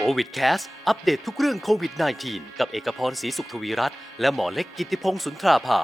โควิดแคสอัปเดตทุกเรื่องโควิด -19 กับเอกพรศรีสุขทวีรัตน์และหมอเล็กกิติพงศ์สุนทราภา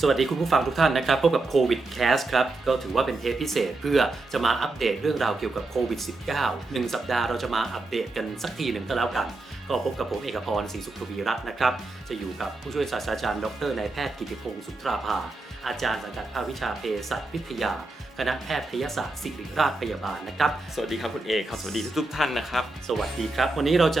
สวัสดีคุณผู้ฟังทุกท่านนะครับพบกับโควิดแคสครับ ก็ถือว่าเป็นเทปพิเศษเพื่อจะมาอัปเดตเรื่องราวเกี่ยวกับโควิด -19 หนึ่งสัปดาห์เราจะมาอัปเดตกันสักทีหนึ่งก็แล้วกัน ก็พบกับผมเอกพรศรีสุขทวีรัตน์นะครับ จะอยู่กับผู้ช่วยศาสตราจารย์ดรนายแพทย์กิตติพงศ์สุนทราภาอาจารย์สังกัดภาควิชาเภสัชวิทยา คณะแพทยศาสตร์ศิริราชพยาบาลนะครับ สวัสดีครับคุณเอกครับ สวัสดีทุกๆท่านนะครับ สวัสดีครับ วันนี้เราจ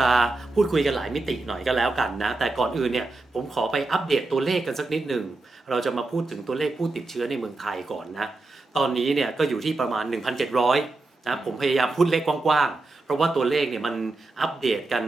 ะพูดคุยกันหลายมิติหน่อยก็แล้วกันนะ แต่ก่อนอื่นเนี่ยผมขอไปอัปเดตตัวเลขกันสักนิดหนึ่ง เราจะมาพูดถึงตัวเลขผู้ติดเชื้อในเมืองไทยก่อนนะ ตอนนี้เนี่ยก็อยู่ที่ประมาณ 1,700นะผมพยายามพูดเลขกว้างๆ เพราะว่าตัวเลขเนี่ยมันอัปเดตกัน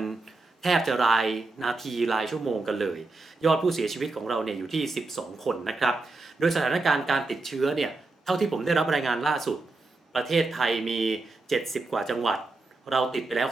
แทบจะรายนาทีรายชั่วโมงกันเลย ยอดผู้เสียชีวิตของเราเนี่ยอยู่ที่ 12 คนนะครับ โดยสถานการณ์การติดเชื้อเนี่ยเท่าที่ผมได้รับรายงานล่าสุด ประเทศไทยมี 70 กว่าจังหวัด เราติดไปแล้ว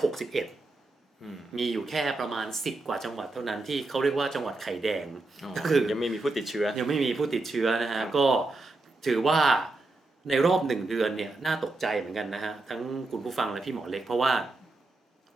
61 มีอยู่แค่ประมาณ 10 กว่าจังหวัดเท่านั้นที่เขาเรียกว่าจังหวัดไข่แดงก็คือยังไม่มีผู้ติดเชื้อ ยังไม่มีผู้ติดเชื้อนะฮะก็ถือว่าในรอบหนึ่งเดือนเนี่ยน่าตกใจเหมือนกันนะฮะทั้งคุณผู้ฟังและพี่หมอเล็ก เพราะว่า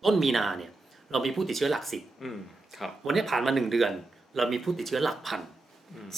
ต้นมีนาเนี่ย เรามีผู้ติดเชื้อหลักสิบอืมครับวันนี้ผ่านมาหนึ่งเดือน เรามีผู้ติดเชื้อหลักพัน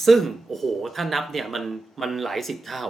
ซึ่งโอ้โหถ้านับเนี่ยมันมันหลายสิบเท่า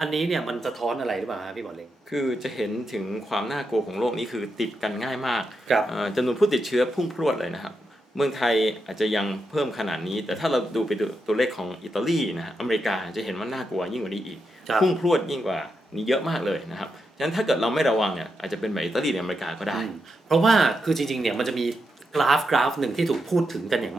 อันนี้เนี่ยมันสะท้อนอะไรหรือเปล่าฮะพี่หมอเล็กคือจะเห็นถึงความน่ากลัวของโรคนี้คือติดกันง่ายมากครับเอ่อจำนวนผู้ติดเชื้อพุ่งพรวดเลยนะครับ เมืองไทยอาจจะยังเพิ่มขนาดนี้ แต่ถ้าเราดูไปดูตัวเลขของอิตาลีนะฮะอเมริกาจะเห็นว่าน่ากลัวยิ่งกว่านี้อีกครับพุ่งพรวดยิ่งกว่านี้เยอะมากเลยนะครับฉะนั้นถ้าเกิดเราไม่ระวังเนี่ยอาจจะเป็นแบบอิตาลีหรืออเมริกาก็ได้อืมเพราะว่าคือจริงๆเนี่ยมันจะมีกราฟกราฟหนึ่งที่ถูกพูดถึงกันอย่าง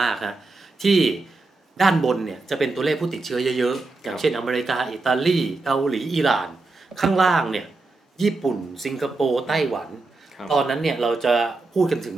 มากฮะที่ ด้านบนเนี่ยจะเป็นตัวเลขผู้ติดเชื้อเยอะๆอย่างเช่นอเมริกาอิตาลีเกาหลีอิหร่าน ข้างล่างเนี่ยญี่ปุ่น สิงคโปร์ไต้หวันครับตอนนั้นเนี่ยเราจะพูดกันถึง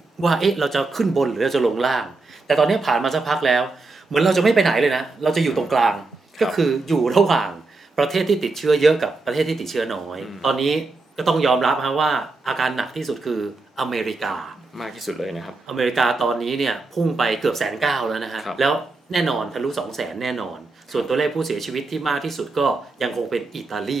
ว่าเอ๊ะเราจะขึ้นบนหรือเราจะลงล่าง แต่ตอนนี้ผ่านมาสักพักแล้ว เหมือนเราจะไม่ไปไหนเลยนะ เราจะอยู่ตรงกลางก็คืออยู่ระหว่างประเทศที่ติดเชื้อเยอะกับประเทศที่ติดเชื้อน้อย ตอนนี้ก็ต้องยอมรับฮะว่าอาการหนักที่สุดคืออเมริกามากที่สุดเลยนะครับ อเมริกาตอนนี้เนี่ยพุ่งไปเกือบแสนเก้าแล้วนะฮะครับแล้ว แน่นอนทะลุสองแสนแน่นอน ส่วนตัวเลขผู้เสียชีวิตที่มากที่สุดก็ยังคงเป็นอิตาลี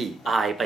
ตายไป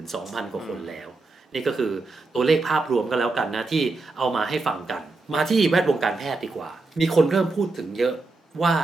12,000 กว่าคนแล้ว นี่ก็คือตัวเลขภาพรวมกันแล้วกันนะที่เอามาให้ฟังกัน มาที่แวดวงการแพทย์ดีกว่า มีคนเริ่มพูดถึงเยอะว่า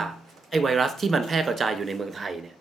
ไอ้ไวรัสที่มันแพร่กระจายอยู่ในเมืองไทยเนี่ย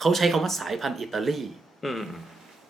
เขาใช้คำว่าสายพันธุ์อิตาลีอืม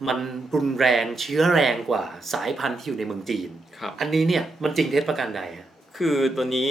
มันรุนแรงเชื้อแรงกว่าสายพันธุ์ที่อยู่ในเมืองจีนครับอันนี้เนี่ยมันจริงเท็จประการใดฮะคือตัวนี้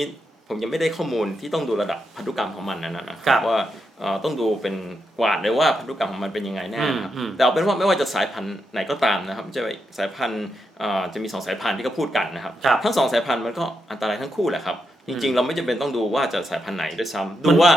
ผมยังไม่ได้ข้อมูลที่ต้องดูระดับพันธุกรรมของมันนะนะคครัรับบว่าเอ่อต้องดูเป็นกวาดเลยว่าพันธุกรรมของมันเป็นยังไงแน่นะครับอืมอืมแต่เอาเป็นว่าไม่ว่าจะสายพันธุ์ไหนก็ตามนะครับจะสายพันธุ์เอ่อจะมีสองสายพันธุ์ที่เขาพูดกันนะครับครับทั้งสองสายพันธุ์มันก็อันตรายทั้งคู่แหละครับจริงๆ เราไม่จำเป็นต้องดูว่าจะสายพันธุ์ไหนด้วยซ้ำดูว่า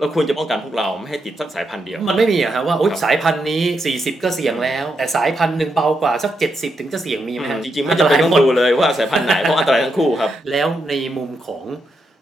เราควรจะป้องกันพวกเราไม่ให้ติดสักสายพันธุ์เดียว มันไม่มีอะครับว่าโอ๊ยครับสายพันธุ์นี้ 40 ก็เสี่ยงแล้ว แต่สายพันธุ์หนึ่งเบากว่าสัก 70 ถึงจะเสี่ยงมีไหมฮะจริงๆไม่จำเป็นต้องดูเลยว่าสายพันธุ์ไหนเพราะอันตรายทั้งคู่ครับแล้วในมุมของ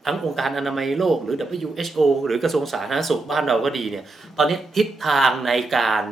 ทั้งองค์การอนามัยโลกหรือ WHO หรือกระทรวงสาธารณสุขบ้านเราก็ดีเนี่ย ตอนนี้ทิศทางในการ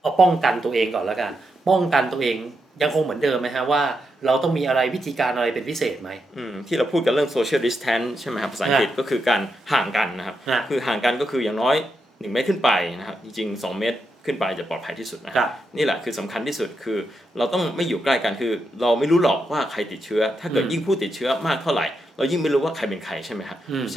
เอาป้องกันตัวเองก่อนแล้วกัน ป้องกันตัวเองยังคงเหมือนเดิมไหมฮะว่า เราต้องมีอะไรวิธีการอะไรเป็นพิเศษไหมอืมที่เราพูดกันเรื่อง social distance ใช่ไหมครับภาษาอังกฤษก็คือการห่างกันนะครับฮะคือห่างกันก็คืออย่างน้อย 1 เมตรขึ้นไปนะครับ จริงๆ 2 เมตร ขึ้นไปจะปลอดภัยที่สุดนะคครัรับบนี่แหละคือสำคัญที่สุดคือ เราต้องไม่อยู่ใกล้กันคือ เราไม่รู้หรอกว่าใครติดเชื้อ ถ้าเกิดอืมยิ่งผู้ติดเชื้อมากเท่าไหร่ เรายิ่งไม่รู้ว่าใครเป็นใครใช่ไหมครับอืมเพราะฉ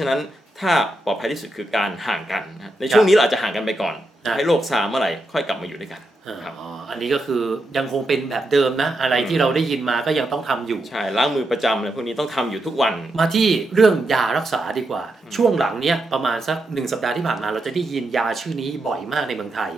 ะนั้นถ้าปลอดภัยที่สุดคือการห่างกันนะในช่วงนี้เราอาจจะห่างกันไปก่อนครับให้โรคซาเมื่อไหร่ค่อยกลับมาอยู่ด้วยกันครับอ๋ออันนี้ก็คือยังคงเป็นแบบเดิมนะ อะไรที่เราได้ยินมาก็ยังต้องทำอยู่ ใช่ล้างมือประจำอะไรพวกนี้ต้องทำอยู่ทุกวัน มาที่เรื่องยารักษาดีกว่า ช่วงหลังเนี้ยประมาณสักหนึ่งสัปดาห์ที่ผ่านมาเราจะได้ยินยาชื่อนี้บ่อยมากในเมืองไทย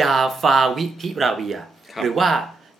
ยาฟาวิพิราเวียครับหรือว่า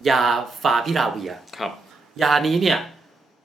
ยาฟาพิราเวียครับยานี้เนี่ย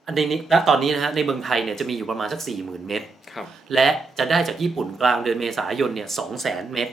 อันนี้ณตอนนี้นะฮะในเมืองไทยเนี่ยจะมีอยู่ประมาณสัก4 0,000เม็ดครับและจะได้จากญี่ปุ่นกลางเดือนเมษายนเนี่ยสองแสนเม็ด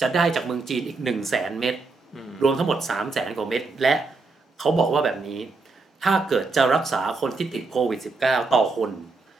จะได้จากเมืองจีนอีก1 0 0 0 0แสนเม็ดอืมรวมทั้งหมด3 0 0แสนกว่าเม็ดและเขาบอกว่าแบบนี้ ถ้าเกิดจะรักษาคนที่ติดโควิด -19 ต่อคน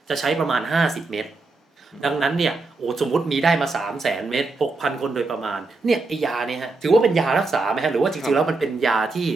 จะใช้ประมาณ 50 เม็ด ดังนั้นเนี่ยโอ้สมมติมีได้มา 3 0 0แสนเม็ด6,000 คนโดยประมาณเนี่ยไอยาเนี่ยฮะถือว่าเป็นยารักษาไหมฮะหรือว่าจริงๆแล้วมันเป็นยาที่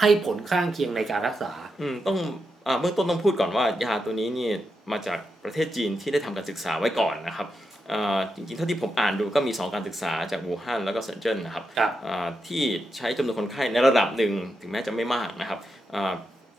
ให้ผลข้างเคียงในการรักษาอืมต้องอ่าเบื้องต้นต้องพูดก่อนว่ายาตัวนี้นี่มาจากประเทศจีนที่ได้ทำการศึกษาไว้ก่อนนะครับอ่าจริงๆ เท่าที่ผมอ่านดูก็มี 2 การศึกษาจากวูฮั่นแล้วก็เซินเจิ้นนะครับครับอ่าที่ใช้จำนวนคนไข้ในระดับหนึ่งถึงแม้จะไม่มากนะครับอ่า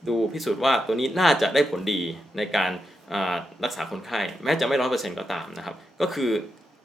ดูพิสูจน์ว่าตัวนี้น่าจะได้ผลดีในการอ่า รักษาคนไข้ แม้จะไม่ร้อยเปอร์เซ็นต์ก็ตามนะครับ ก็คือ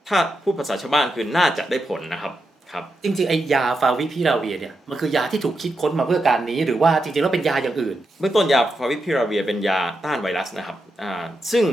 ถ้าพูดภาษาชาวบ้านคือน่าจะได้ผลนะครับครับจริงๆไอยาฟาวิพิราเวียเนี่ยมันคือยาที่ถูกคิดค้นมาเพื่อการนี้ หรือว่าจริงๆแล้วเป็นยาอย่างอื่น เบื้องต้นยาฟาวิพิราเวียเป็นยาต้านไวรัสนะครับอ่าซึ่ง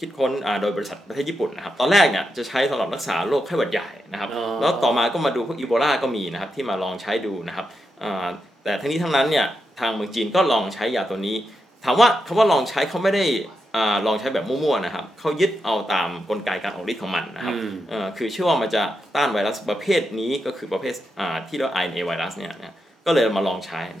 คิดค้นอ่าโดยบริษัทประเทศญี่ปุ่นนะครับตอนแรกเนี่ยจะใช้สำหรับรักษาโรคไข้หวัดใหญ่นะครับอ๋อแล้วต่อมาก็มาดูพวกอีโบลาก็มีนะครับที่มาลองใช้ดูนะครับอ่าแต่ทั้งนี้ทั้งนั้นเนี่ยทางเมืองจีนก็ลองใช้ยาตัวนี้ ถามว่าคำว่าลองใช้เขาไม่ได้อ่า ลองใช้แบบมั่วๆนะครับเขายึดเอาตามกลไกการออกฤทธิ์ของมันนะครับอืมเอ่อคือเชื่อว่ามันจะต้านไวรัสประเภทนี้ก็คือประเภทอ่าที่เรียกว่า RNA ไวรัสเนี่ยนะก็เลยมาลองใช้น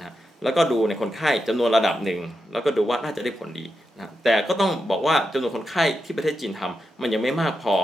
ะฮะแล้วก็ดูในคนไข้จำนวนระดับหนึ่ง แล้วก็ดูว่าน่าจะได้ผลดีนะแต่ก็ต้องบอกว่าจำนวนคนไข้ที่ประเทศจีนทำมันยังไม่มากพอ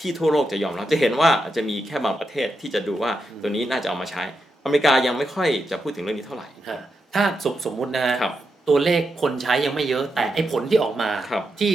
ที่ทั่วโลกจะยอมรับจะเห็นว่าอาจจะมีแค่บางประเทศที่จะดูว่าตัวนี้น่าจะเอามาใช้ อเมริกายังไม่ค่อยจะพูดถึงเรื่องนี้เท่าไหร่ฮะถ้าสมสมมุตินะฮะครับ ตัวเลขคนใช้ยังไม่เยอะ แต่ไอผลที่ออกมาครับที่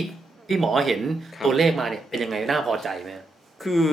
พี่หมอเห็นครับตัวเลขมาเนี่ยเป็นยังไงน่าพอใจไหมฮะคือ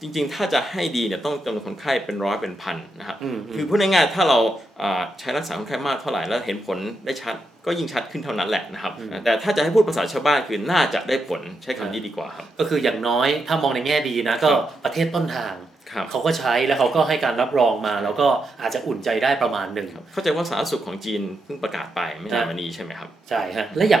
จริงๆ ถ้าจะให้ดีเนี่ยต้องจำนวนคนไข้เป็นร้อยเป็นพันนะครับอืมคือพูดง่ายๆถ้าเราอ่าใช้รักษาคนไข้มากเท่าไหร่แล้วเห็นผลได้ชัดก็ยิ่งชัดขึ้นเท่านั้นแหละนะครับ แต่ถ้าจะให้พูดภาษาชาวบ้านคือน่าจะได้ผลใช้คำนี้ดีกว่าครับ ก็คืออย่างน้อยถ้ามองในแง่ดีนะก็ครับประเทศต้นทางครับ เขาก็ใช้แล้วเขาก็ให้การรับรองมา แล้วก็อาจจะอุ่นใจได้ประมาณหนึ่งเข้าใจว่าสาธารณสุขของจีนเพิ่งประกาศไปไม่นานมานี้ใช่ไหมครับใช่ฮะและอย่า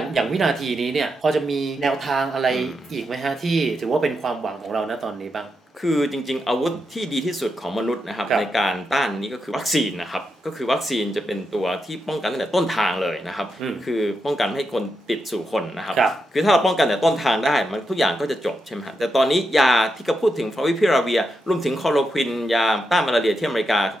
งอย่างวินาทีนี้เนี่ยพอจะมีแนวทางอะไรอืมอีกไหมฮะที่ถือว่าเป็นความหวังของเราณตอนนี้บ้าง คือจริงๆ อาวุธที่ดีที่สุดของมนุษย์นะครับครับในการต้านนี้ก็คือวัคซีนนะครับก็คือวัคซีนจะเป็นตัวที่ป้องกันตั้งแต่ต้นทางเลยนะครับอืมคือป้องกันไม่ให้คนติดสู่คนนะครับครับคือถ้าเราป้องกันแต่ต้นทางได้มันทุกอย่างก็จะจบใช่ไหมฮะแต่ตอนนี้ยาที่เขาพูดถึงฟาวิพิราเวียรวมถึงคลอโรควินยาต้านมาลาเรียที่อเมริกาเขา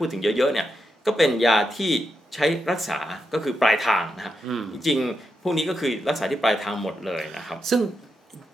พูดถึงเยอะๆเนี่ยก็เป็นยาที่ใช้รักษาก็คือปลายทางนะฮะอืมจริงๆพวกนี้ก็คือรักษาที่ปลายทางหมดเลยนะครับ ซึ่ง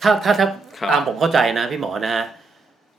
ถ้าถ้าถ้าครับตามผมเข้าใจนะพี่หมอนะฮะ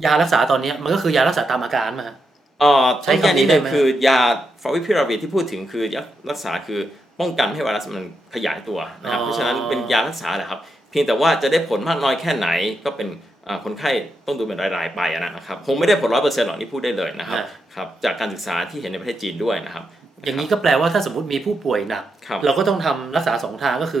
ยารักษาตอนเนี้ยมันก็คือยารักษาตามอาการมาฮะเอ่อใช้ใช้คำแค่นี้นี้ได้เลยไหมคือยาฟาวิพิราเวียที่พูดถึงคือยารักษาคือป้องกันไม่ให้ไวรัสมันขยายตัวนะครับอ๋อเพราะฉะนั้นเป็นยารักษาแหละครับ เพียงแต่ว่าจะได้ผลมากน้อยแค่ไหนก็เป็นอ่าคนไข้ต้องดูเป็นรายๆไปนะครับคงไม่ได้ผลร้อยเปอร์เซ็นต์หรอกนี่พูดได้เลยนะครับครับจากการศึกษาที่เห็นในประเทศจีนด้วยนะครับ อย่างนี้ก็แปลว่าถ้าสมมติมีผู้ป่วยหนักครับเราก็ต้องทำรักษาสองทางก็คื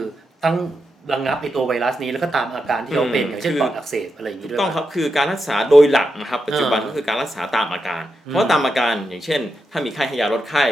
อทั้ง ระงับไอตัวไวรัสนี้แล้วก็ตามอาการที่เขาเป็นอืมอย่างเช่นคือปอดอักเสบอะไรอย่างนี้ด้วยต้องปะครับคือการรักษาโดยหลักนะครับปัจจุบันอ่าก็คือการรักษาตามอาการ เพราะว่าตามอาการอย่างเช่น ถ้ามีไข้ให้ยาลดไข้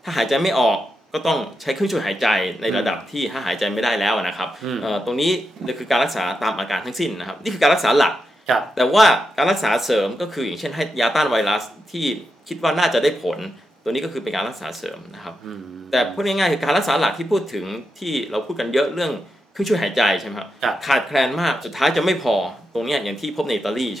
ถ้าหายใจไม่ออกก็ต้องใช้เครื่องช่วยหายใจในระดับที่ถ้าหายใจไม่ได้แล้วนะครับอืมเอ่อตรงนี้คือการรักษาตามอาการทั้งสิ้นนะครับ นี่คือการรักษาหลักครับแต่ว่าการรักษาเสริมก็คืออย่างเช่นให้ยาต้านไวรัสที่คิดว่าน่าจะได้ผล ตัวนี้ก็คือเป็นการรักษาเสริมนะครับอืมแต่พูดง่ายๆคือการรักษาหลักที่พูดถึงที่เราพูดกันเยอะเรื่อง เครื่องช่วยหายใจใช่ไหมครับครับขาดแคลนมากสุดท้ายจะไม่พอตรงเนี้ยอย่างที่พบในอิตาลีใ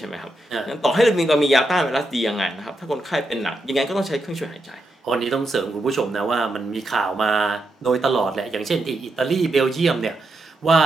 ช่ไหมครับอ่างั้นต่อให้เรามีเรามียาต้านไวรัสดียังไงนะครับถ้าคนไข้เป็นหนักยังไงก็ต้องใช้เครื่องช่วยหายใจวันนี้ต้องเสริมคุณผู้ชมนะว่ามันมีข่าวมาโดยตลอดแหละอย่างเช่นที่อิตาลีเบลเยียมเนี่ยว่า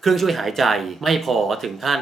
เครื่องช่วยหายใจไม่พอถึงขั้น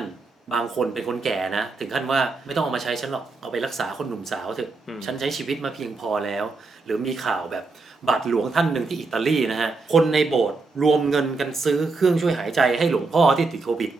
บางคนเป็นคนแก่นะถึงขั้นว่าไม่ต้องเอามาใช้ฉันหรอกเอาไปรักษาคนหนุ่มสาวเถอะอืมฉันใช้ชีวิตมาเพียงพอแล้ว หรือมีข่าวแบบ บาทหลวงท่านหนึ่งที่อิตาลีนะฮะ คนในโบสถ์รวมเงินกันซื้อเครื่องช่วยหายใจให้หลวงพ่อที่ติดโควิด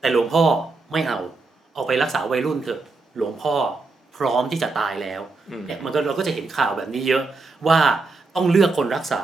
แต่หลวงพ่อไม่เอา เอาไปรักษาวัยรุ่นเถอะ หลวงพ่อพร้อมที่จะตายแล้วอืมเนี่ยมันก็เราก็จะเห็นข่าวแบบนี้เยอะว่าต้องเลือกคนรักษา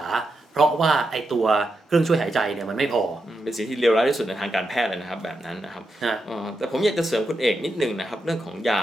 เพราะว่าไอตัวเครื่องช่วยหายใจเนี่ยมันไม่พออืมเป็นสิ่งที่เลวร้ายที่สุดในทางการแพทย์เลยนะครับแบบนั้นนะครับนะเอ่อแต่ผมอยากจะเสริมคุณเอกนิดนึงนะครับ เรื่องของยา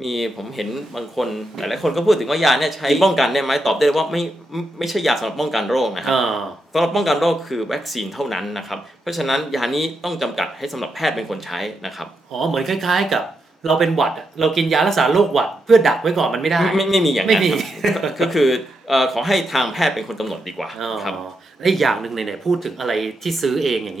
มีผมเห็นบางคนหลายๆคนก็พูดถึงว่ายาเนี่ยใช้ป้องกันได้ไหมตอบได้เลยว่าไม่ไม่ไม่ใช่ยาสำหรับป้องกันโรคนะครับอ่าสำหรับป้องกันโรคคือวัคซีนเท่านั้นนะครับ เพราะฉะนั้นยานี้ต้องจำกัดให้สำหรับแพทย์เป็นคนใช้นะครับอ๋อเหมือนคล้ายๆกับเราเป็นหวัดอะเรากินยารักษาโรคหวัดเพื่อดักไว้ก่อนมันไม่ได้ ไม่ไม่มีอย่างไม่นั้นมีครับก็คือเอ่อขอให้ทางแพทย์เป็นคนกำหนดดีกว่าอ๋อครับและอีกอย่างหนึ่งเนี่ยพูดถึงอะไรที่ซื้อเองอย่าง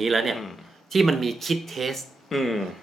นี้แล้วเนี่ยอืมที่มันมีคิดเทสอืม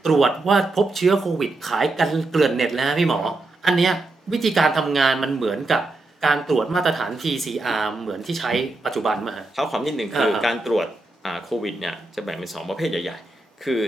ตรวจว่าพบเชื้อโควิดขายกันเกลื่อนเน็ตแล้วนะพี่หมอ อันเนี้ยวิธีการทำงานมันเหมือนกับการตรวจมาตรฐาน PCR เหมือนที่ใช้ปัจจุบันมาฮะเท้าความนิดหนึ่งคืออ่าการตรวจอ่าโควิดเนี่ยจะแบ่งเป็น 2 ประเภทใหญ่ ๆ คือ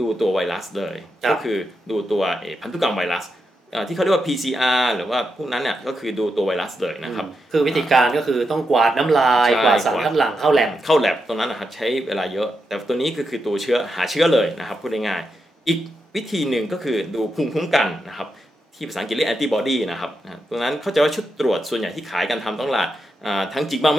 ดูตัวไวรัสเลยครับก็คือดูตัวเอ่อพันธุกรรมไวรัสอ่า ที่เขาเรียกว่า PCR หรือว่าพวกนั้นเนี่ยก็คือดูตัวไวรัสเลยนะครับ คือวิธีการก็คือต้องกวาดน้ำลายใช่กวาดสารกวาดคัดหลั่งเข้าแลบเข้าแลบตรงนั้นนะครับใช้เวลาเยอะ แต่ตัวนี้ก็คือตัวเชื้อหาเชื้อเลยนะครับพูดง่ายๆอีกวิธีหนึ่งก็คือดูภูมิคุ้มกันนะครับที่ภาษาอังกฤษเรียกแอนติบอดีนะครับนะตรงนั้นเขาใจะว่าชุดตรวจส่วนใหญ่ที่ขายกันทำต้องตลาดอ่าทั้งจริงบ้างไ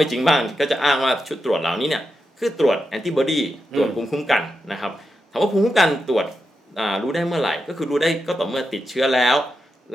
ม่จริงบ้าง ก็จะอ้างว่าชุดตรวจเหล่านี้เนี่ยคือตรวจแอนติบอดีตรวจภูมิคุ้มกันนะครับถามว่าภูมิคุ้มกันตรวจอ่ารู้ได้เมื่อไหร่ ก็คือรู้ได้ก็ต่อเมื่อติดเชื้อแล้ว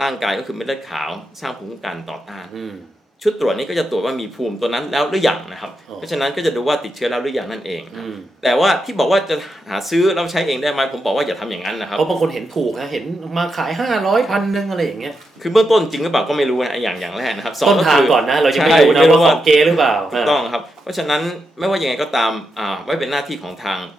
ร่างกายก็คือเม็ดเลือดขาว สร้างภูมิคุ้มกันต่อต้านอืมชุดตรวจนี้ก็จะตรวจว่ามีภูมิตัวนั้นแล้วหรือยังนะครับอ๋อเพราะฉะนั้นก็จะดูว่าติดเชื้อแล้วหรือยังนั่นเองอืมแต่ว่าที่บอกว่าจะหาซื้อแล้วใช้เองได้ไหมผมบอกว่าอย่าทำอย่างนั้นนะครับเพราะบางคนเห็นถูกนะเห็นมาขายห้าร้อยพันหนึ่งอะไรอย่างเงี้ยคือเบื้องต้นจริงหรือเปล่าก็ไม่รู้นะอย่างอย่างแรกนะครับสองต้นก็ทางคือก่อนนะเรายังไม่ใช่รู้นะไม่รู้ว่าขว่าองเกหรือเปล่าถูกต้องครับ เพราะฉะนั้นไม่ว่ายังไงก็ตามอ่าไว้เป็นหน้าที่ของทาง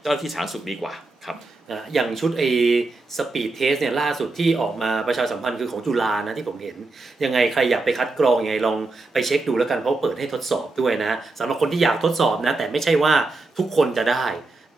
เจ้าหน้าที่สาธารณสุขดีกว่าครับ นะอย่างชุดไอ้ speed test เนี่ยล่าสุดที่ออกมาประชาสัมพันธ์คือของจุฬานะที่ผมเห็น ยังไงใครอยากไปคัดกรองยังไงลองไปเช็คดูแล้วกันเพราะเปิดให้ทดสอบด้วยนะสำหรับคนที่อยากทดสอบนะแต่ไม่ใช่ว่าทุกคนจะได้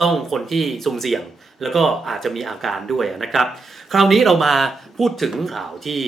ต้องคนที่สุ่มเสี่ยง แล้วก็อาจจะมีอาการด้วยนะครับ คราวนี้เรามาพูดถึงข่าวที่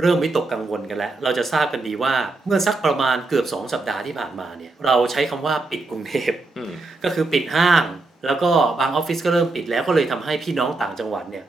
เริ่มวิตกกังวลกันแล้ว เราจะทราบกันดีว่าเมื่อสักประมาณเกือบ 2 สัปดาห์ที่ผ่านมาเนี่ยเราใช้คำว่าปิดกรุงเทพอืมก็คือปิดห้าง แล้วก็บางออฟฟิศก็เริ่มปิดแล้วก็เลยทำให้พี่น้องต่างจังหวัดเนี่ย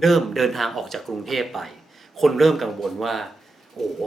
เริ่มเดินทางออกจากกรุงเทพไป คนเริ่มกังวลว่าโอ้โห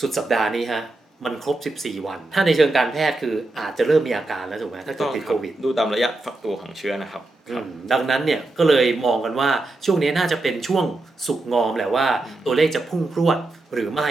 สุดสัปดาห์นี้ฮะมันครบ 14 วัน ถ้าในเชิงการแพทย์คืออาจจะเริ่มมีอาการแล้วถูกไหมถ้าเกิดติดโควิด ดูตามระยะฟักตัวของเชื้อนะครับอืมดังนั้นเนี่ยก็เลยมองกันว่าช่วงนี้น่าจะเป็นช่วงสุกงอมแหละว่าตัวเลขจะพุ่งพรวดหรือไม่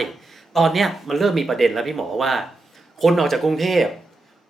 ตอนเนี้ยมันเริ่มมีประเด็นแล้วพี่หมอว่า คนออกจากกรุงเทพ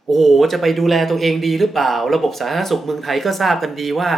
โอ้โหจะไปดูแลตัวเองดีหรือเปล่า ระบบสาธารณสุขเมืองไทยก็ทราบกันดีว่า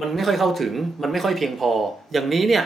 มันไม่ค่อยเข้าถึงมันไม่ค่อยเพียงพอ อย่างนี้เนี่ย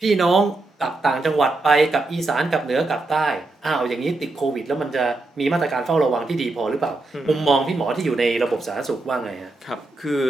พี่น้องกลับต่างจังหวัดไปกับอีสานกับเหนือกับใต้อ้าวอย่างนี้ติดโควิด แล้วมันจะมีมาตรการเฝ้าระวังที่ดีพอหรือเปล่าอืมมุมมองพี่หมอที่อยู่ในระบบสาธารณสุขว่าไงฮะครับ คือ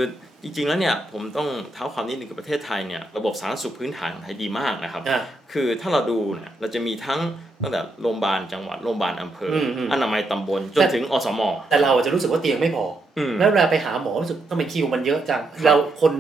จริงๆแล้วเนี่ยผมต้องเท้าความนิดนึงกับประเทศไทยเนี่ยระบบสาธารณสุขพื้นฐานของไทยดีมากนะครับอะคือถ้าเราดูเนี่ยเราจะมีทั้ง ตั้งแต่โรงพยาบาลจังหวัดโรงพยาบาลอำเภออมอืมอนามัยตำบลจนถึงอสมแต่เราจะรู้สึกว่าเตียงไม่พออืมแล้วเวลาไปหาหมอรู้สึกทำไมคิวมันเยอะจังเราคน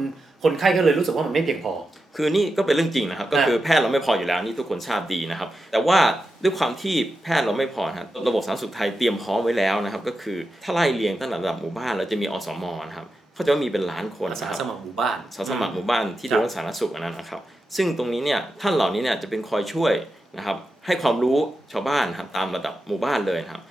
คนไข้ก็เลยรู้สึกว่ามันไม่เพียงพอ คือนี่ก็เป็นเรื่องจริงนะครับ ก็คือแพทย์เราไม่พออยู่แล้วนี่ทุกคนทราบดีนะครับ แต่ว่าด้วยความที่แพทย์เราไม่พอนะระบบสาธารณสุขไทยเตรียมพร้อมไว้แล้วนะครับ ก็คือถ้าไล่เรียงตั้งแต่ระดับหมู่บ้านเราจะมีอสมนะครับเขาจะว่ามีเป็นล้านคนอาสานะครับสมัครหมู่บ้านอาสาสมัครหมู่บ้านที่ครัดูบเรื่องสาธารณสุขอันนั้นนะครับ ซึ่งตรงนี้เนี่ยท่านเหล่านี้เนี่ยจะเป็นคอยช่วย นะครับให้ความรู้ชาวบ้านครับตามระดับหมู่บ้านเลยครับ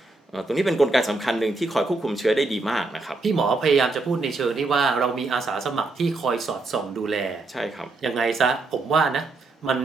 ตรงนี้เป็นกลไกสำคัญหนึ่งที่คอยควบคุมเชื้อได้ดีมากนะครับพี่หมอพยายามจะพูดในเชิงที่ว่าเรามีอาสาสมัครที่คอยสอดส่องดูแลใช่ครับยังไงซะผมว่านะมัน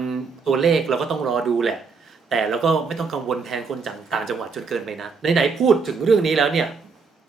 ตัวเลขเราก็ต้องรอดูแหละ แต่เราก็ไม่ต้องกังวลแทนคนจากต่างจังหวัดจนเกินไปนะไหนๆพูดถึงเรื่องนี้แล้วเนี่ย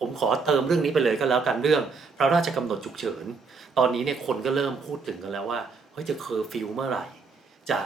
ผมขอเติมเรื่องนี้ไปเลยก็แล้วกันเรื่อง พระราชกำหนดฉุกเฉิน ตอนนี้เนี่ยคนก็เริ่มพูดถึงกันแล้วว่าเฮ้ยจะเคอร์ฟิวเมื่อไหร่ จะ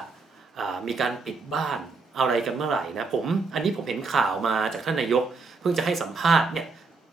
มีการปิดบ้านอะไรกันเมื่อไหร่นะผมอันนี้ผมเห็นข่าวมาจากท่านนายก เพิ่งจะให้สัมภาษณ์เนี่ย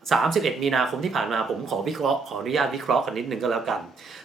31 มีนาคมที่ผ่านมาผมขอวิเคราะห์ขออนุญาตวิเคราะห์กันนิดนึงก็แล้วกัน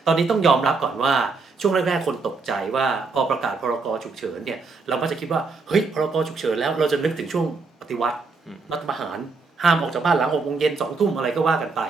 ตอนนี้ต้องยอมรับก่อนว่าช่วงแรกๆคนตกใจว่าพอประกาศพรกฉุกเฉินเนี่ยเราก็จะคิดว่าเฮ้ยพรกฉุกเฉินแล้วเราจะนึกถึงช่วงปฏิวัติอืมรัฐประหารห้ามออกจากบ้านหลังหกโมงเย็นสองทุ่มอะไรก็ว่ากันไป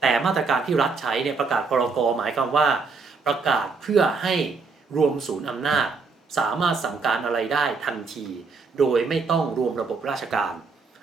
แต่มาตรการที่รัฐใช้เนี่ยประกาศพรกหมายความว่า ประกาศเพื่อให้รวมศูนย์อำนาจ สามารถสั่งการอะไรได้ทันที โดยไม่ต้องรวมระบบราชการ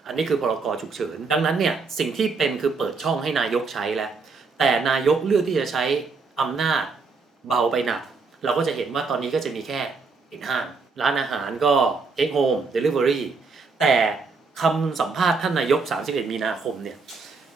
อันนี้คือพรกฉุกเฉิน ดังนั้นเนี่ยสิ่งที่เป็นคือเปิดช่องให้นายกใช้แล้ว แต่นายกเลือกที่จะใช้อำนาจเบาไปหนัก เราก็จะเห็นว่าตอนนี้ก็จะมีแค่ปิดห้าง ร้านอาหารก็ take home delivery แต่คำสัมภาษณ์ท่านนายก 31 มีนาคมเนี่ย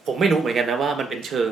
ผมไม่รู้เหมือนกันนะว่ามันเป็นเชิง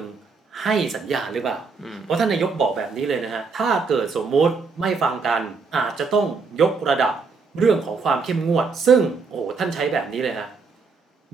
ให้สัญญาณหรือเปล่าอืมเพราะท่านนายกบอกแบบนี้เลยนะฮะ ถ้าเกิดสมมุติไม่ฟังกัน อาจจะต้องยกระดับเรื่องของความเข้มงวด ซึ่งโอ้โหท่านใช้แบบนี้เลยฮะ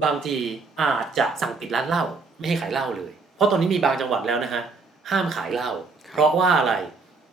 บางทีอาจจะสั่งปิดร้านเหล้าไม่ให้ขายเหล้าเลย เพราะตอนนี้มีบางจังหวัดแล้วนะฮะ ห้ามขายเหล้า เพราะว่าอะไร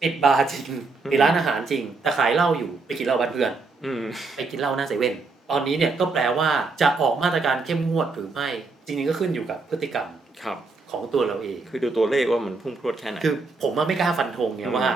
ปิดบาร์จริง ปิดร้านอาหารจริง แต่ขายเหล้าอยู่ไปกินเหล้าบ้านเพื่อนอืมไปกินเหล้าหน้าเซเว่น ตอนนี้เนี่ยก็แปลว่าจะออกมาตรการเข้มงวดหรือไม่ จริงๆก็ขึ้นอยู่กับพฤติกรรม ครับ ของตัวเราเอง คือดูตัวเลขว่ามันพุ่งพรวดแค่ไหน คือผมว่าไม่กล้าฟันธงไงอืมว่า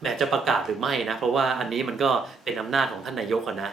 แหมจะประกาศหรือไม่นะ เพราะว่าอันนี้มันก็เป็นอำนาจของท่านนายกอะนะ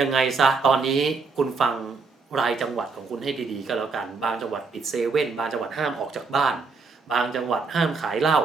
ยังไงซะ ตอนนี้คุณฟังรายจังหวัดของคุณให้ดีๆ ก็แล้วกัน บางจังหวัดปิดเซเว่น บางจังหวัดห้ามออกจากบ้าน บางจังหวัดห้ามขายเหล้า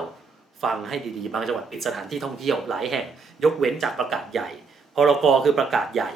ฟังให้ดีๆ บางจังหวัดปิดสถานที่ท่องเที่ยวหลายแห่ง ยกเว้นจากประกาศใหญ่ พรกคือประกาศใหญ่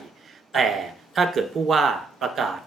แต่ถ้าเกิดผู้ว่าประกาศ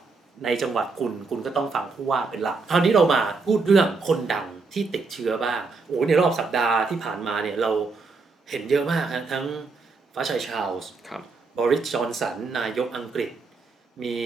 ในจังหวัดคุณคุณก็ต้องฟังผู้ว่าเป็นหลักคราวนี้เรามาพูดเรื่องคนดังที่ติดเชื้อบ้างโอ้ในรอบสัปดาห์ที่ผ่านมาเนี่ยเราเห็นเยอะมากนะทั้งฟ้าชัยชาลส์ครับบริสจอนสัน นายกอังกฤษ มี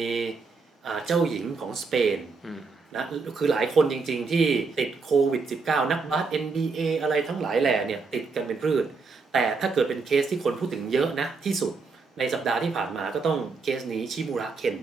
อ่าเจ้าหญิงของสเปนอืมนะคือหลายคนจริงๆที่ติดโควิด -19 นักบาส NBA อะไรทั้งหลายแหล่เนี่ยติดกันเป็นพืช แต่ถ้าเกิดเป็นเคสที่คนพูดถึงเยอะนะที่สุดในสัปดาห์ที่ผ่านมาก็ต้องเคสนี้ชิมูระเคน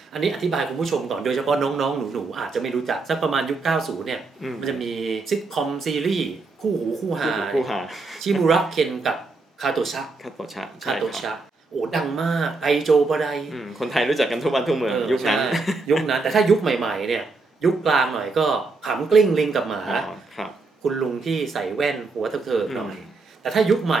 อืมอันนี้อธิบายคุณผู้ชมก่อนโดยเฉพาะน้องๆ หนูๆ อาจจะไม่รู้จักสักประมาณยุค 90 เนี่ยอืมมันจะมีซิทคอมซีรีส์คู่หูคู่หาผู้หาชิมูระเคนกับคาโตชะคาโตชะคาใช่โตครับชะโอ้ดังมาก大丈夫だอืมคนไทยรู้จักกันทั่วบ้านทั่วเมืองเออยุคนั้นใช่ยุคนั้นแต่ถ้ายุคใหม่ๆ เนี่ย ยุคกลางหน่อยก็ขำกลิ้งลิงกับหมาอ๋อครับคุณลุงที่ใส่แว่นหัวเถิกๆหน่อยอืมแต่ถ้ายุคใหม่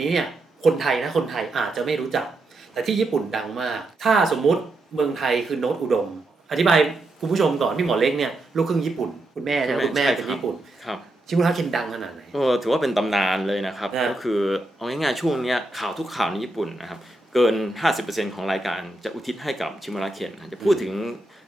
นี้เนี่ยคนไทยนะคนไทยอาจจะไม่รู้จัก แต่ที่ญี่ปุ่นดังมาก ถ้าสมมุติ เมืองไทยคือโน้ตอุดม อธิบายคุณผู้ชมก่อนพี่หมอเล็กเนี่ยลูกครึ่งญี่ปุ่น คุณแม่ใช่ไหมคุณแม่เป็นญี่ปุ่นครับชิมุระเคนดังขนาดไหนเออถือว่าเป็นตำนานเลยนะครับนะก็คือเอาง่ายๆช่วงเนี้ยข่าวทุกข่าวในญี่ปุ่นนะครับเกิน 50%ของรายการจะอุทิศให้กับชิมุระเคนนะจะพูดถึง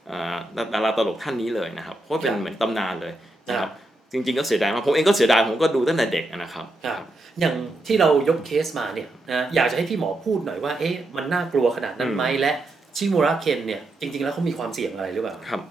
อ่าดาราตลกท่านนี้เลยนะครับเพราะว่าเป็นเหมือนตำนานเลยนะครับจริงๆก็เสียดายมากผมเองก็เสียดายผมก็ดูตั้งแต่เด็กนะครับครับอย่างที่เรายกเคสมาเนี่ยนะอยากจะให้พี่หมอพูดหน่อยว่าเอ๊ะมันน่ากลัวขนาดนั้นไหมและ ชิมุระเคนเนี่ยจริง ๆ แล้วเขามีความเสี่ยงอะไรหรือเปล่าครับ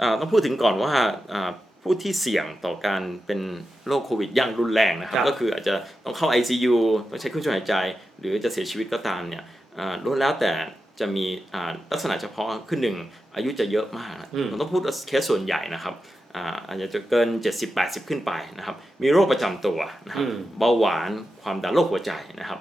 อ่าต้องพูดถึงก่อนว่าอ่าผู้ที่เสี่ยงต่อการเป็นโรคโควิดอย่างรุนแรงนะครับครับ ก็คืออาจจะต้องเข้า ICU ต้องใช้เครื่องช่วยหายใจ หรือจะเสียชีวิตก็ตามเนี่ยอ่าล้วนแล้วแต่จะมีอ่าลักษณะเฉพาะขึ้นหนึ่งอายุจะเยอะมากอืมผมต้องพูดว่าเคสส่วนใหญ่นะครับอ่าอาจจะเกิน 70-80 ขึ้นไปนะครับ มีโรคประจำตัวนะครับอืมเบาหวานความดันโรคหัวใจนะครับ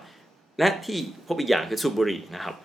และที่พบอีกอย่างคือสูบบุหรี่นะครับอ่า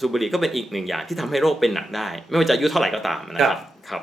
สูบบุหรี่ก็เป็นอีกหนึ่งอย่างที่ทำให้โรคเป็นหนักได้ ไม่ว่าจะอายุเท่าไหร่ก็ตามนะครับครับ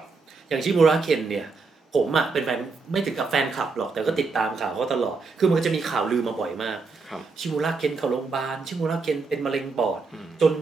อย่างชิมุระเคนเนี่ยผมอะเป็นแฟนไม่ถึงกับแฟนคลับหรอกแต่ก็ติดตามข่าวเขาตลอด คือมันก็จะมีข่าวลือมาบ่อยมากครับชิมุระเคนเข้าโรงพยาบาลชิมุระเคนเป็นมะเร็งปอดอืมจน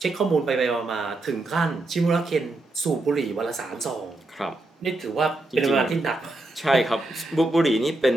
เช็คข้อมูลไปไปๆมาๆถึงขั้นชิมุระเคนสูบบุหรี่วันละสามซองครับนี่ถือว่าเป็นจริงๆเวลาที่หนัก ใช่ครับบุบุหรี่นี่เป็น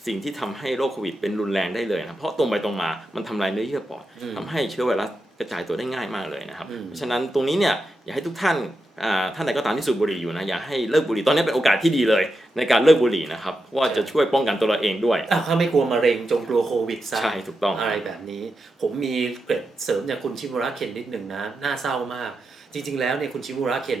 สิ่งที่ทำให้โรคโควิดเป็นรุนแรงได้เลยนะเพราะตรงไปตรงมา มันทำลายเนื้อเยื่อปอดอืมทำให้เชื้อไวรัสก ระจายตัวได้ง่ายมากเลยนะครับอืมเพราะฉะนั้นตรงนี้เนี่ยอยากให้ทุกท่านอ่าท่านใดก็ตามที่สูบบุหรี่อยู่นะอยากให้เลิกบุหรี่ตอนนี้เป็นโอกาสที่ดีเลย ในการเลิกบุหรี่นะครับเพราะว่าจะช่วยป้องกันตัวเราเองด้วยอ้าวถ้าไม่กลัวมะเร็งจงกลัวโควิดซะใช่ถูกต้องอะไรแบบนี้ ผมมีเกร็ดเสริมจากคุณชิมุระเคนนิดหนึ่งนะน่าเศร้ามาก จริง ๆ แล้วเนี่ยคุณชิมุระเคน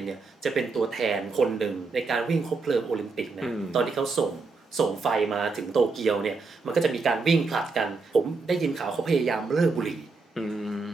เนี่ยจะเป็นตัวแทนคนหนึ่งในการวิ่งคบเพลิงโอลิมปิกนะอืมตอนที่เขาส่งส่งไฟมาถึงโตเกียวเนี่ย มันก็จะมีการวิ่งผลัดกัน ผมได้ยินข่าวเขาพยายามเลิกบุหรี่อืม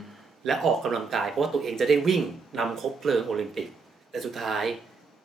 และออกกำลังกายเพราะว่าตัวเองจะได้วิ่งนำคบเพลิงโอลิมปิก แต่สุดท้าย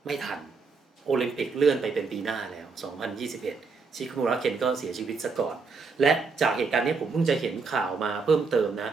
ไม่ทันโอลิมปิกเลื่อนไปเป็นปีหน้าแล้ว 2021 ชิคุมุระเคนก็เสียชีวิตซะก่อน และจากเหตุการณ์นี้ผมเพิ่งจะเห็นข่าวมาเพิ่มเติมนะ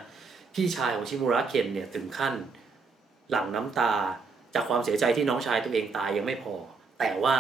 พี่ชายของชิมุระเคนเนี่ยถึงขั้นหลั่งน้ำตาจากความเสียใจที่น้องชายตัวเองตายยังไม่พอ แต่ว่า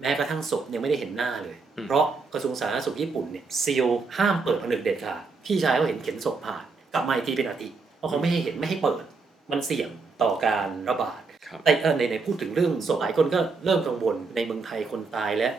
แม้กระทั่งศพยังไม่ได้เห็นหน้าเลยอืมเพราะกระทรวงสาธารณสุขญี่ปุ่นเนี่ยซีลห้ามเปิดผนึกเด็ดขาดพี่ชายเขาเห็นเข็นศพผ่านกลับมาอีกทีเป็นอาทิตย์ เพราะเขาไม่ให้เห็นไม่ให้เปิด มันเสี่ยงต่อการระบาดครับแต่เออในในพูดถึงเรื่องศพหลายคนก็เริ่มกังวลในเมืองไทยคนตายแล้ว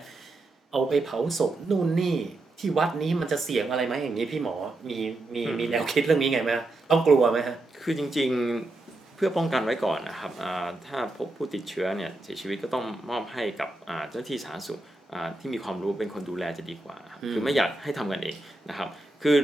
เอาไปเผาศพนู่นนี่ที่วัดนี้มันจะเสี่ยงอะไรไหมอย่างนี้พี่หมอมีมีอืมมีแนวคิดเรื่องนี้ไงไหมฮะต้องกลัวไหมฮะคือจริง ๆเพื่อป้องกันไว้ก่อนนะครับอ่าถ้าพบผู้ติดเชื้อเนี่ยเสียชีวิตก็ต้องมอบให้กับอ่าเจ้าหน้าที่สาธารณสุขอ่าที่มีความรู้เป็นคนดูแลจะดีกว่าครับอืมคือไม่อยากให้ทำกันเองนะครับ คือ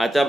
อาจจะ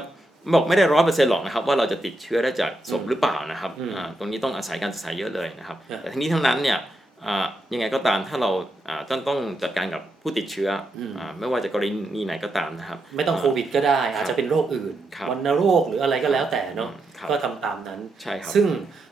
บอกไม่ได้ร้อยเปอร์เซ็นต์หรอกนะครับ ว่าเราจะติดเชื้อได้จากศพหรือเปล่านะครับอืมอ่าตรงนี้ต้องอาศัยการศึกษาเยอะเลยนะครับครับแต่ทั้งนี้ทั้งนั้นเนี่ยอ่ายังไงก็ตามถ้าเราอ่าต้องต้องจัดการกับผู้ติดเชื้ออมอ่าไม่ว่าจะกรณีไหนก็ตามนะครับ ไม่ต้องโควิดก็ได้ อาจจะเป็นโรคอื่นครับวัณโรคหรืออะไรก็แล้วแต่เนาะครับก็ทำตามนั้นใช่ครับซึ่ง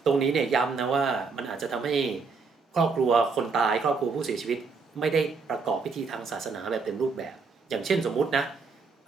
ตรงนี้เนี่ยย้ำนะว่ามันอาจจะทำให้ครอบครัวคนตายครอบครัวผู้เสียชีวิต ไม่ได้ประกอบพิธีทางศาสนาแบบเต็มรูปแบบ อย่างเช่นสมมุตินะ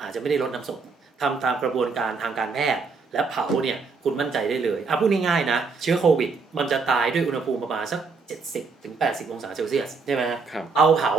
อาจจะไม่ได้ลดน้ำศพ ทำตามกระบวนการทางการแพทย์ และเผาเนี่ยคุณมั่นใจได้เลยอะพูดง่ายๆนะ เชื้อโควิด มันจะตายด้วยอุณหภูมิประมาณสัก 70ถึง80 องศาเซลเซียสใช่ไหมฮะครับเอาเผา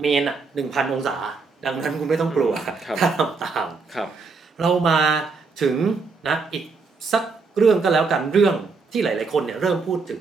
เมนอะ1,000องศา ดังนั้นคุณไม่ต้องกลัวครับถ้าทำตามครับเรามาถึงนะอีกสักเรื่องก็แล้วกันเรื่องที่หลาย ๆ คนเนี่ยเริ่มพูดถึง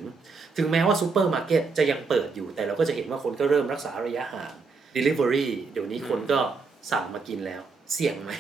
ถึงแม้ว่าซูเปอร์มาร์เก็ตจะยังเปิดอยู่ แต่เราก็จะเห็นว่าคนก็เริ่มรักษาระยะห่าง Delivery เดี๋ยวนี้คนก็สั่งมากินแล้ว เสี่ยงไหม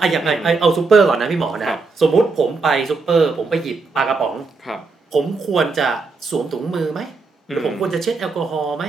อะอย่างไรเอาเอาซูเปอร์ก่อนนะพี่หมอนะครับสมมุติผมไปซูเปอร์ ผมไปหยิบปลากระป๋องครับผมควรจะสวมถุงมือไหมหรือมผมควรจะเช็ดแอลกอฮอล์ไหม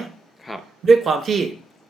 ครับด้วยความที่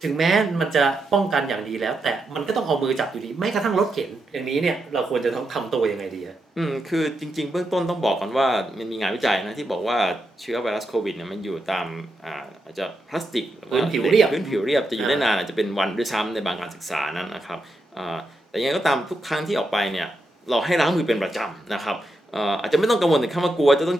ถึงแม้มันจะป้องกันอย่างดีแล้ว แต่มันก็ต้องเอามือจับอยู่ดีแม้กระทั่งรถเข็นอย่างนี้เนี่ยเราควรจะต้องทำตัวยังไงดีฮะอืมคือจริง ๆ เบื้องต้นต้องบอกก่อนว่ามันมีงานวิจัยนะที่บอกว่าเชื้อไวรัสโควิดเนี่ยมันอยู่ตามอ่าอาจจะพลาสติกหรือว่าพื้นผิวเรียบพื้นผิวเรียบจะอยู่ได้อ่านนานอาจจะเป็นวันด้วยซ้ำในบางการศึกษานั้นนะครับอ่าแต่ยังไงก็ตามทุกครั้งที่ออกไปเนี่ยเราให้ล้างมือเป็นประจำนะครับอ่าอาจจะไม่ต้องกังวลถึงขั้นว่ากลัวจะต้อง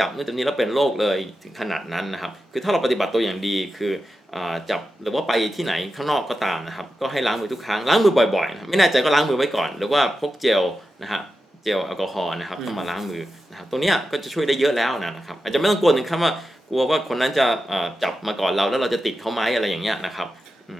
จับเนื่องจากนี้แล้วเป็นโรคเลยถึงขนาดนั้นนะครับ คือถ้าเราปฏิบัติตัวอย่างดีคืออ่า จับหรือว่าไปที่ไหนข้างนอกก็ตามนะครับ ก็ให้ล้างมือทุกครั้งล้างมือบ่อยๆนะครับไม่แน่ใจก็ล้างมือไว้ก่อน หรือว่าพกเจลนะฮะเจลแอลกอฮอล์นะครับอืมเข้ามาล้างมือนะครับตรงเนี้ยก็จะช่วยได้เยอะแล้วนะครับ อาจจะไม่ต้องกลัวถึงขั้นว่ากลัวว่าคนนั้นจะเอ่อจับมาก่อนเราแล้วเราจะติดเขาไหมอะไรอย่างเงี้ยนะครับ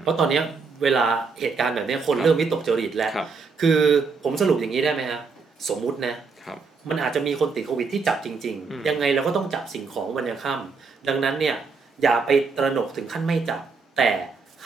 เพราะตอนเนี้ยเวลาเหตุการณ์แบบเนี้ยคนเริ่มวิตกจริตแล้วครับคือผมสรุปอย่างนี้ได้ไหมครับสมมุตินะครับมันอาจจะมีคนติดโควิดที่จับจริงอืมๆยังไงเราก็ต้องจับสิ่งของวันยังค่ำดังนั้นเนี่ย อย่าไปตระหนกถึงขั้นไม่จับ แต่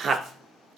หัด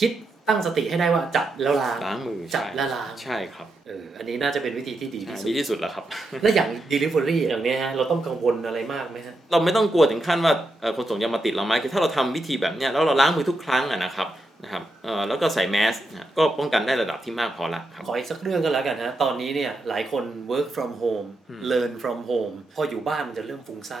คิดตั้งสติให้ได้ว่าจับแล้วล้างล้างมือจับใช่แล้วล้างใช่ครับเอออันนี้น่าจะเป็นวิธีที่ดีใช่ที่สุดีดที่สุดแล้วครับ และอย่าง delivery อย่างเนี้ยฮะเราต้องกังวลอะไรมากไหมฮะเราไม่ต้องกลัวถึงขั้นว่าเอ่อคนส่งยามาติดเราไหมคือถ้าเราทำวิธีแบบเนี้ยแล้วเราล้างมือทุกครั้งอะนะครับนะครับเอ่อแล้วก็ใส่แมสนะก็ป้องกันได้ระดับที่มากพอละครับขออีกสักเรื่องก็แล้วกันฮะตอนนี้เนี่ยหลายคน work from home learn from home พออยู่บ้านมันจะเริ่มฟุ้งซ่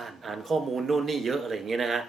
านอ่านข้อมูลนู่นนี่เยอะอะไรอย่างเงี้ยนะฮะ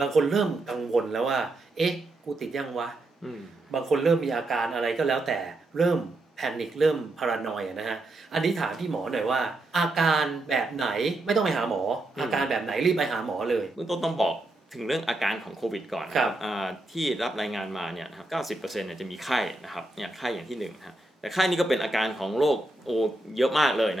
บางคนเริ่มกังวลแล้วว่า เอ๊ะ กูติดยังวะอืมบางคนเริ่มมีอาการอะไรก็แล้วแต่เริ่มแพนิคเริ่มพารานอยนะฮะ อันนี้ถามพี่หมอหน่อยว่า อาการแบบไหนไม่ต้องไปหาหมออืมอาการแบบไหนรีบไปหาหมอเลยเบื้องต้นต้องบอกถึงเรื่องอาการของโควิดก่อนนะครับอ่าที่รับรายงานมาเนี่ยนะครับ 90%เนี่ยจะมีไข้นะครับเนี่ยไข้อย่างที่หนึ่งนะฮะแต่ไข้นี่ก็เป็นอาการของโรคโอเยอะมากเลยน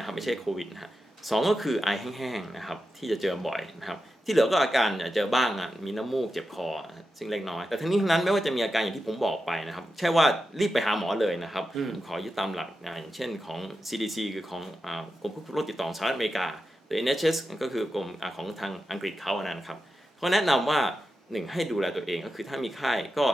ะครับ ไม่ใช่โควิดนะฮะสองก็คือไอแห้งๆนะครับที่จะเจอบ่อยนะครับ ที่เหลือก็อาการเนี่ยเจอบ้างอะมีน้ำมูกเจ็บคอซึ่งเล็กน้อย แต่ทั้งนี้ทั้งนั้นไม่ว่าจะมีอาการอย่างที่ผมบอกไปนะครับใช่ว่ารีบไปหาหมอเลยนะครับอืมผมขอยึดตามหลักอ่าอย่างเช่นของ CDC คือของอ่ากรมควบคุมโรคติดต่อของสหรัฐอเมริกาหรือ NHS ก็คือกรมอ่าของทางอังกฤษเขาอะนะครับเขาแนะนำว่าหนึ่งให้ดูแลตัวเองก็คือถ้ามีไข้ก็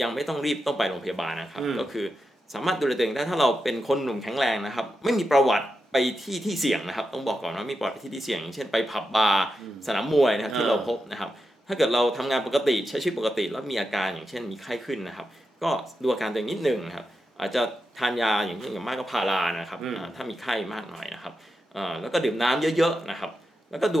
ยังไม่ต้องรีบต้องไปโรงพยาบาลนะครับอืมก็คือสามารถดูแลตัวเองได้ถ้าเราเป็นคนหนุ่มแข็งแรงนะครับ ไม่มีประวัติ ไปที่ที่เสี่ยงนะครับ ต้องบอกก่อนว่ามีประวัติไปที่ที่เสี่ยงอย่างเช่นไปผับบาร์สนามมวยนะครับที่อ่าเราพบนะครับ ถ้าเกิดเราทำงานปกติใช้ชีวิตปกติแล้วมีอาการอย่างเช่นมีไข้ขึ้นนะครับ ก็ดูอาการตัวเองนิดหนึ่งนะครับ อาจจะทานยาอย่างเช่นอย่างมากก็พารานะครับอืมอ่าถ้ามีไข้มากหน่อยนะครับอ่าแล้วก็ดื่มน้ำเยอะๆนะครับ แล้วก็ดู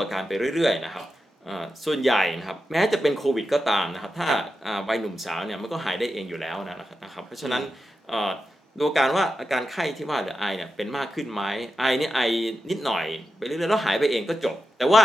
อาการไปเรื่อย ๆ นะครับอ่าส่วนใหญ่นะครับแม้จะเป็นโควิดก็ตามนะครับ ถ้าอ่าวัยหนุ่มสาวเนี่ยมันก็หายได้เองอยู่แล้วนะครับนะครับเพราะฉะนั้นเอ่อ ดูอาการว่าอาการไข้ที่ว่าหรือไอเนี่ยเป็นมากขึ้นไหมไอเนี่ยไอนิดหน่อยไปเรื่อยๆแล้วหายไปเองก็จบ แต่ว่า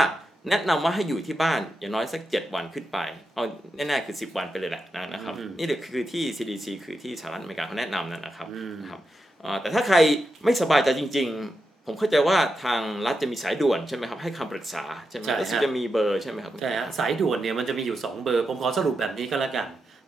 แนะนำว่าให้อยู่ที่บ้านอย่างน้อยสัก 7 วันขึ้นไป เอาแน่ๆคือ 10 วันไปเลยแหละนะนะครับอืมนี่เดี๋ยวคือที่ CDC คือที่สหรัฐอเมริกาเขาแนะนำนะครับอืมนะครับเอ่อแต่ถ้าใครไม่สบายใจจริง ๆ ผมเข้าใจว่าทางรัฐจะมีสายด่วนใช่ไหมครับให้คำปรึกษาใช่ไหมใช่ฮะแล้วจะมีเบอร์ใช่ไหมครับใช่ฮะสายด่วนเนี่ยมันจะมีอยู่ 2 เบอร์ ผมขอสรุปแบบนี้ก็แล้วกัน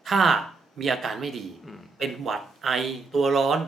ถ้า มีอาการไม่ดีอืมเป็นหวัดไอตัวร้อน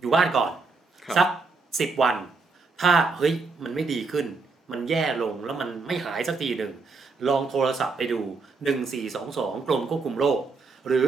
อยู่บ้านก่อนครับสักสิบวัน ถ้าเฮ้ยมันไม่ดีขึ้น มันแย่ลงแล้วมันไม่หายสักทีหนึ่ง ลองโทรศัพท์ไปดู 1422 กรมควบคุมโรค หรือ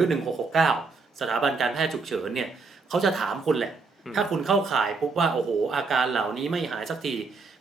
1669 สถาบันการแพทย์ฉุกเฉินเนี่ยเขาจะถามคุณแหละ ถ้าคุณเข้าข่ายปุ๊บว่าโอ้โห อาการเหล่านี้ไม่หายสักที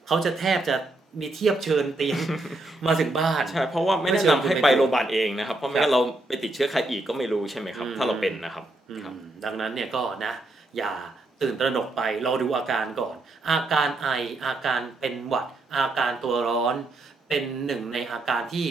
เขาจะแทบจะ มีเทียบเชิญเตียงมาถึงบ้านใช่เพราะว่าไม่ไม่แนะเชิญนำให้คุณไปไปโรงพยาบาลเองนะครับเพราะไม่ครับงั้นเราไปติดเชื้อใครอีกก็ไม่รู้ใช่ไหมครับอืมถ้าเราเป็นนะครับอืมครับดังนั้นเนี่ยก็นะ อย่าตื่นตระหนกไปรอดูอาการก่อน อาการไออาการเป็นหวัด อาการตัวร้อน เป็นหนึ่งในอาการที่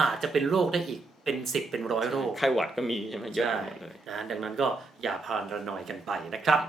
อาจจะเป็นโรคได้อีกเป็นสิบเป็นร้อยโรคไข้หวัดก็มีใช่ไหมเยอะใช่ไปหมดเลยนะดังนั้นก็อย่าพานระนอยกันไปนะครับ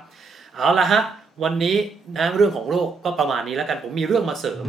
เอาละฮะ วันนี้นะเรื่องของโรคก็ประมาณนี้แล้วกันผมมีเรื่องมาเสริม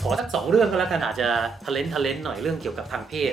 ขอสักสองเรื่องก็แล้วกันอาจจะทะเลนทะเลนหน่อยเรื่องเกี่ยวกับทางเพศ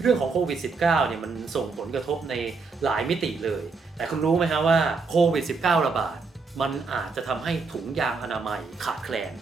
เรื่องของโควิด -19 เนี่ยมันส่งผลกระทบในหลายมิติเลย แต่คุณรู้ไหมฮะว่าโควิด -19 ระบาด มันอาจจะทำให้ถุงยางอนามัยขาดแคลน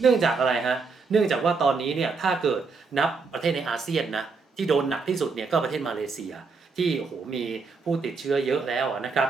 เนื่องจากอะไรฮะ เนื่องจากว่าตอนนี้เนี่ยถ้าเกิดนับประเทศในอาเซียนนะที่โดนหนักที่สุดเนี่ยก็ประเทศมาเลเซีย ที่โอ้โหมีผู้ติดเชื้อเยอะแล้วอะนะครับ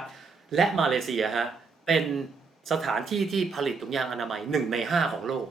และมาเลเซียฮะเปเป็นสถานที่ที่ผลิตถุงยางอนามัย 1 ใน 5 ของโลก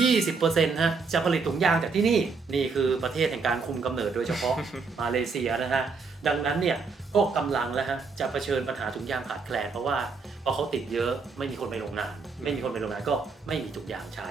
20%ฮะจะผลิตถุงยางจากที่นี่ นี่คือประเทศแห่งการคุมกำเนิดโดยเฉพาะมาเลเซียนะฮะ ดังนั้นเนี่ยก็กำลังแล้วฮะจะเผชิญปัญหาถุงยางขาดแคลนเพราะว่าพอเขาติดเยอะไม่มีคนไปโรงงาน ไม่มีคนไปโรงงานก็ไม่มีถุงยางใช้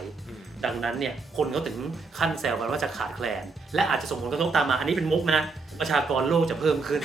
ดังนั้นเนี่ยคนเขาถึงขั้นแซวกันว่าจะขาดแคลน และอาจจะส่งผลกระทบตามมาอันนี้เป็นมุกนะประชากรโลกจะเพิ่มขึ้น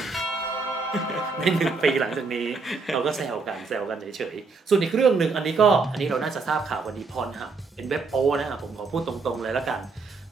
ในหนึ่งปีหลังจากนี้ เราก็แซวกันแซวกันเฉยๆส่วนอีกเรื่องหนึ่งอันนี้ก็อันนี้เราน่าจะทราบข่าววันนี้พรหับเป็นเว็บโปนะผมขอพูดตรงๆเลยแล้วกัน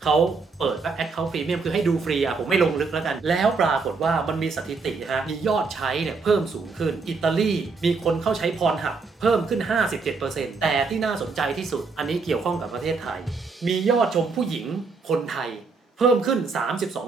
เขาเปิดว่าแอดเขาฟรีเมียมคือให้ดูฟรีอะผมไม่ลงลึกแล้วกัน แล้วปรากฏว่ามันมีสถิติฮะมียอดใช้เนี่ยเพิ่มสูงขึ้น อิตาลีมีคนเข้าใช้พรหับเพิ่มขึ้น 57%แต่ที่น่าสนใจที่สุด อันนี้เกี่ยวข้องกับประเทศไทย มียอดชมผู้หญิงคนไทย เพิ่มขึ้น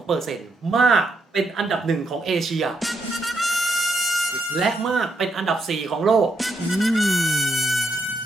32%มากเป็นอันดับหนึ่งของเอเชีย และมากเป็นอันดับ 4 ของโลก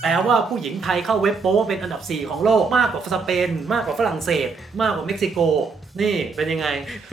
แปลว่าผู้หญิงไทยเข้าเว็บโป้เป็นอันดับ 4 ของโลกมากกว่าสเปน มากกว่าฝรั่งเศส มากกว่าเม็กซิโก นี่เป็นยังไง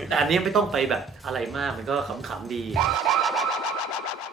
แต่อันนี้ไม่ต้องไปแบบอะไรมากมันก็ขำๆดี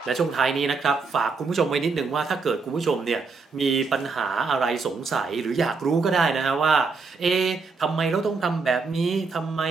และช่วงท้ายนี้นะครับ ฝากคุณผู้ชมไว้นิดหนึ่งว่าถ้าเกิดคุณผู้ชมเนี่ยมีปัญหาอะไรสงสัยหรืออยากรู้ก็ได้นะฮะว่า เอ๊ะทำไมเราต้องทำแบบนี้ทำไม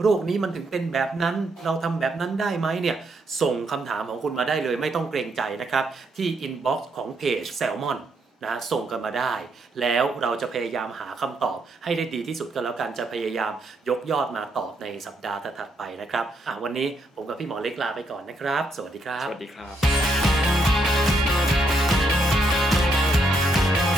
โรคนี้มันถึงเป็นแบบนั้น เราทำแบบนั้นได้ไหมเนี่ย ส่งคำถามของคุณมาได้เลยไม่ต้องเกรงใจนะครับ ที่ inbox ของเพจแซลมอน นะส่งกันมาได้ แล้วเราจะพยายามหาคำตอบให้ได้ดีที่สุดก็แล้วกันจะพยายามยกยอดมาตอบในสัปดาห์ถัดๆไปนะครับอะวันนี้ผมกับพี่หมอเล็กลาไปก่อนนะครับ สวัสดีครับ สวัสดีครับ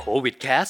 โควิดแคส